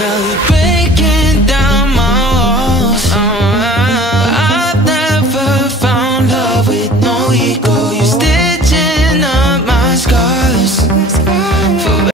another break